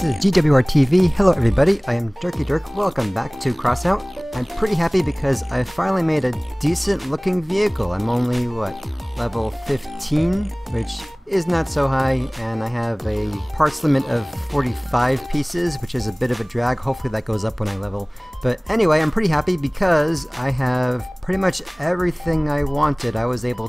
This is GWR TV. Hello everybody, I am Dirky Dirk. Welcome back to Crossout. I'm pretty happy because I finally made a decent looking vehicle. I'm only, what, level 15? Which is not so high, and I have a parts limit of 45 pieces, which is a bit of a drag. Hopefully that goes up when I level. But anyway, I'm pretty happy because I have pretty much everything I wanted I was able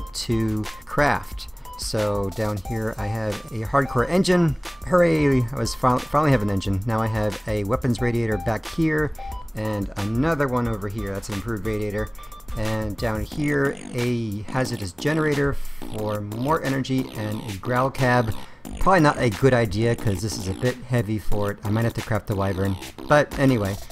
to craft. So down here I have a hardcore engine. Hooray! I was finally have an engine. Now I have a weapons radiator back here and another one over here. That's an improved radiator. And down here a hazardous generator for more energy and a growl cab. Probably not a good idea because this is a bit heavy for it. I might have to craft the wyvern. But anyway,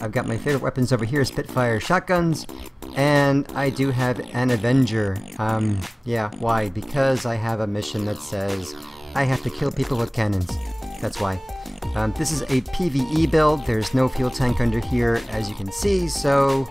I've got my favorite weapons over here, Spitfire shotguns, and I do have an Avenger. Um, yeah, why? Because I have a mission that says I have to kill people with cannons. That's why. Um, this is a PvE build. There's no fuel tank under here, as you can see, so...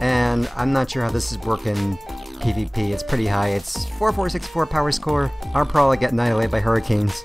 And I'm not sure how this is working PvP. It's pretty high. It's 4464 power score. I'll probably get annihilated by hurricanes.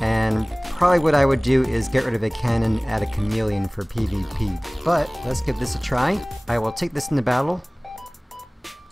And probably what I would do is get rid of a cannon, add a chameleon for PvP. But let's give this a try. I will take this into battle.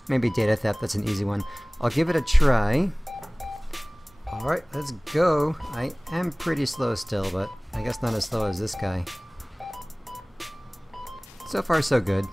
Maybe data theft, that's an easy one. I'll give it a try. Alright, let's go. I am pretty slow still, but I guess not as slow as this guy. So far so good.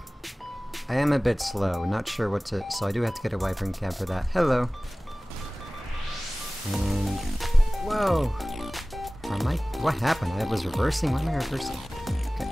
I am a bit slow, not sure what to... So I do have to get a wyvern cab for that. Hello! And... Whoa! Am I... What happened? I was reversing? Why am I reversing? Okay.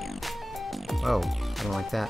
Whoa, I don't like that.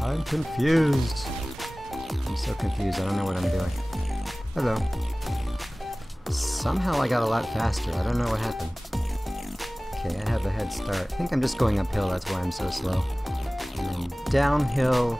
I'm confused. I'm so confused, I don't know what I'm doing. Hello. Somehow I got a lot faster, I don't know what happened. Okay, I have a head start. I think I'm just going uphill, that's why I'm so slow. And downhill,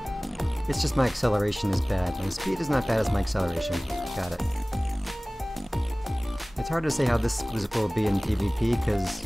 it's just my acceleration is bad. My speed is not bad as my acceleration. Got it. It's hard to say how this will be in PvP, because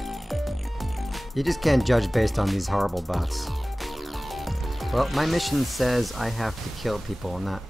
you just can't judge based on these horrible bots. Well, my mission says I have to kill people and not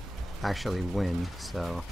actually win, so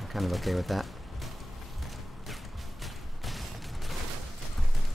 I'm kind of okay with that.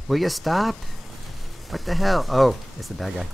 Will you stop? What the hell? Oh, it's the bad guy.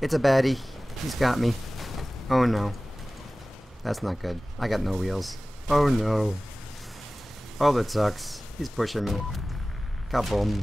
It's a baddie. He's got me. Oh no. That's not good. I got no wheels. Oh no. Oh, that sucks. He's pushing me. Kaboom.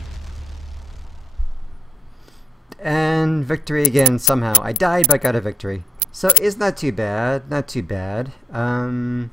And victory again somehow. I died but got a victory. So it's not too bad. Not too bad. Um...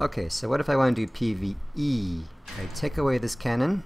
Okay, so what if I want to do PvE? I take away this cannon.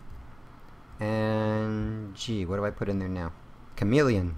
And gee, what do I put in there now? Chameleon.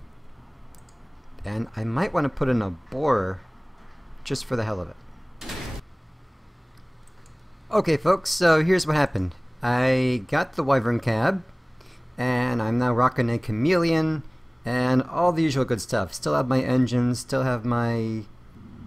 And I might want to put in a borer just for the hell of it. Okay folks, so here's what happened. I got the Wyvern cab, and I'm now rocking a Chameleon, and all the usual good stuff. Still have my engine, still have my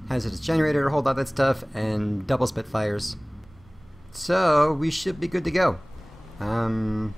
hazardous generator, hold all that stuff, and double Spitfires. So, we should be good to go. Um,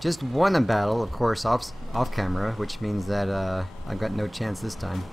just won a battle, of course, off, off camera, which means that uh, I've got no chance this time,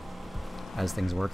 as things work.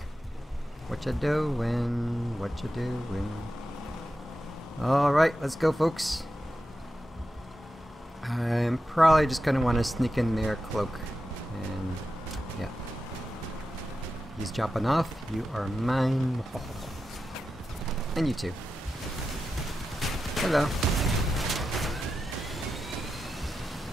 What you doing? What you doing? Alright, let's go folks. I'm probably just gonna want to sneak in there, cloak, and yeah. He's dropping off. You are mine. And you too. Hello.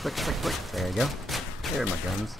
Click, click, click. There you go. There are my guns.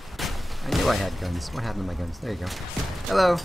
I knew I had guns. What happened to my guns? There you go. Hello.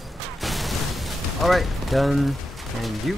Alright, done. And you.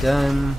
Done.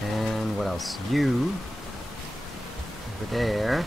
And what else? You. Over there.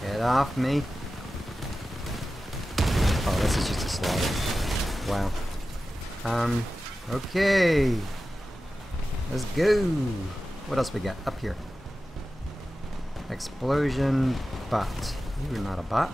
Get off me. Oh, this is just a slaughter. Wow. Um, okay. Let's go. What else we got? Up here. Explosion bot. You're not a bot.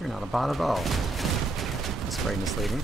You're not a bot at all. That's very misleading.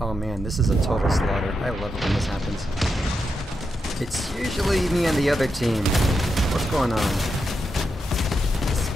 Oh man, this is a total slaughter. I love it when this happens. It's usually me and the other team. What's going on? This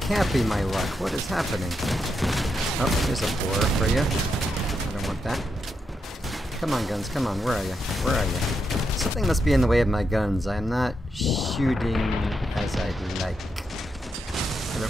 can't be my luck. What is happening? Oh, there's a borer for you. I don't want that. Come on, guns. Come on. Where are you? Where are you? Something must be in the way of my guns. I am not shooting as I'd like. Hello.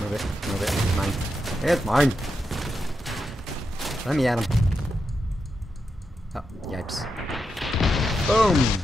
Move it. Move it. It's mine. It's mine. Let me at him. Oh, yipes. Boom!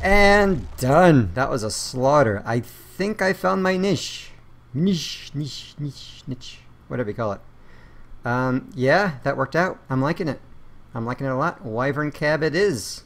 And done! That was a slaughter. I think I found my niche. Niche, niche, niche, niche. Whatever you call it. Um, yeah, that worked out. I'm liking it. I'm liking it a lot. Wyvern Cab it is.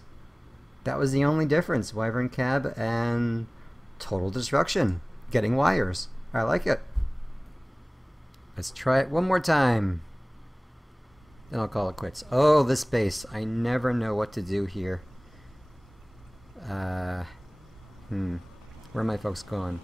That was the only difference. Wyvern Cab and Total Destruction. Getting wires. I like it. Let's try it one more time. Then I'll call it quits. Oh, this base. I never know what to do here. Uh, hmm. Where are my folks going?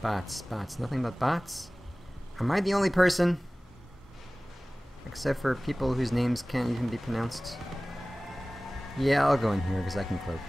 Bots, bots. Nothing but bots? Am I the only person? Except for people whose names can't even be pronounced. Yeah, I'll go in here because I can cloak.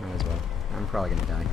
Might as well. I'm probably gonna die.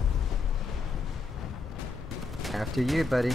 After you, buddy.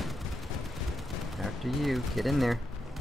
After you. Get in there.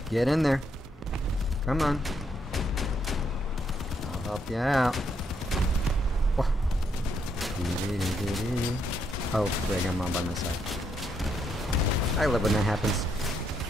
Get in there. Come on. I'll help you out. Oh, frig, I'm on by my side. I love when that happens.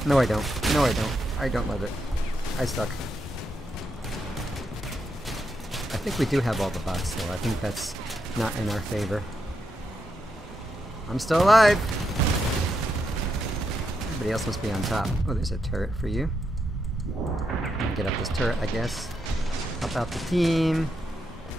No, I don't. No, I don't. I don't love it. I suck. I think we do have all the bots, though. I think that's not in our favor. I'm still alive! Everybody else must be on top. Oh, there's a turret for you. Get up this turret, I guess. Help out the team.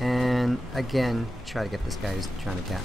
And again, try to get this guy who's trying to cap.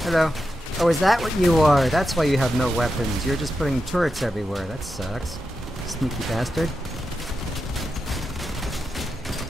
Hello. Oh, is that what you are? That's why you have no weapons. You're just putting turrets everywhere. That sucks. Sneaky bastard.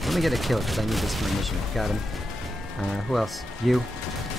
Let me get a kill, because I need this for my mission. Got him. Uh, who else? You.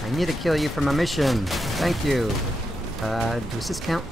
I need to kill you for my mission. Thank you. Uh, does this count?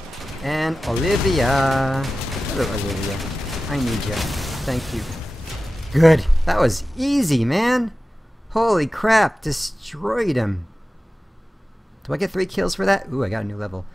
And Olivia. Hello, Olivia. I need you. Thank you. Good. That was easy, man. Holy crap. Destroyed him. Do I get three kills for that? Ooh, I got a new level.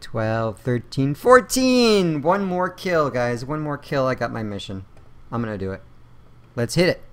12, 13, 14! One more kill, guys. One more kill. I got my mission. I'm gonna do it. Let's hit it.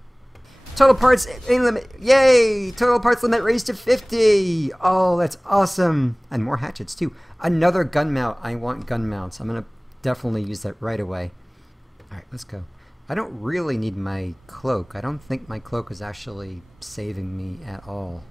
Total parts limit. Yay! Total parts limit raised to 50! Oh, that's awesome. And more hatchets, too. Another gun mount. I want gun mounts. I'm gonna definitely use that right away. Alright, let's go. I don't really need my cloak. I don't think my cloak is actually saving me at all.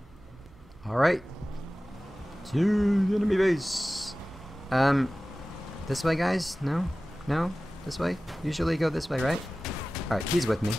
Alright, to the enemy base. Um, this way, guys? No? No? This way? Usually go this way, right? Alright, he's with me.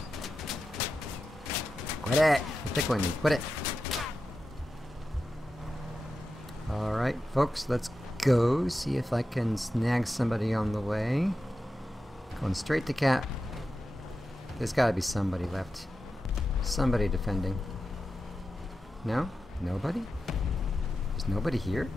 Quit it! You're tickling me. Quit it! Alright, folks, let's go. See if I can snag somebody on the way. Going straight to cap. There's gotta be somebody left. Somebody defending. No? Nobody? There's nobody here?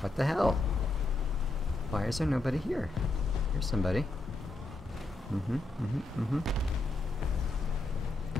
What the hell? Why is there nobody here? Here's somebody. Mm-hmm, mm-hmm, mm-hmm.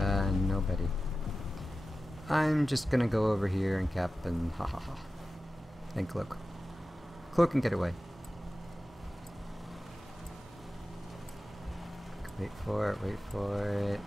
Uh, nobody. I'm just gonna go over here and cap and ha ha ha. And cloak. Cloak and get away. Wait for it, wait for it.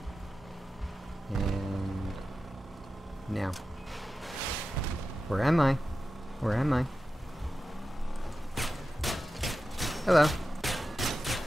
And now. Where am I? Where am I? Hello.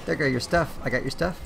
There go your stuff. I got your stuff.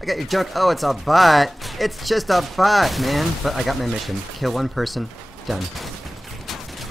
I got your junk. Oh, it's a bot. It's just a bot, man. But I got my mission. Kill one person. Done.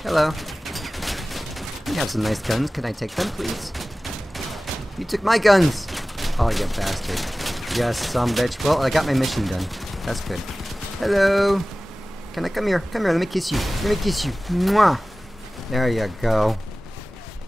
Hello. You have some nice guns. Can I take them, please? You took my guns! Oh, you bastard. Yes, some bitch. Well, I got my mission done. That's good. Hello. Can I come here? Come here, let me kiss you. Let me kiss you. Mwah! There you go.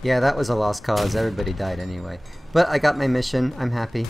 Yeah, that was a lost cause. Everybody died anyway. But I got my mission. I'm happy.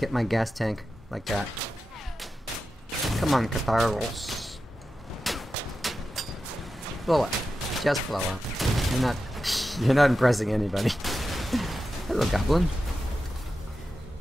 Get my gas tank. Like that. Come on, Catharos. Blow up. Just blow up. You're not... You're not impressing anybody. Hello, Goblin.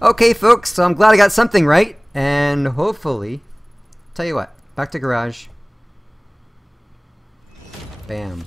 Okay, folks, so I'm glad I got something right. And hopefully... Tell you what. Back to garage. Bam.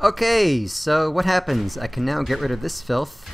Okay, so what happens? I can now get rid of this filth.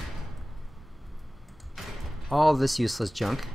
all this useless junk.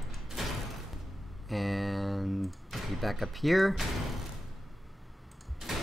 And be back up here.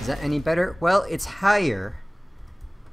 Is that any better? Well, it's higher,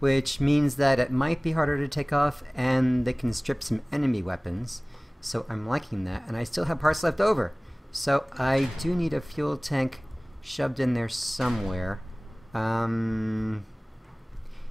which means that it might be harder to take off and they can strip some enemy weapons. So I'm liking that, and I still have parts left over. So I do need a fuel tank shoved in there somewhere. Um,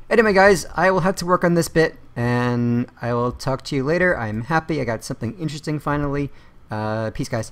anyway, guys, I will have to work on this bit, and I will talk to you later. I'm happy I got something interesting finally. Uh, peace, guys.